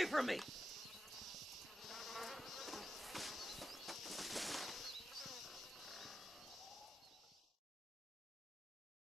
away from me!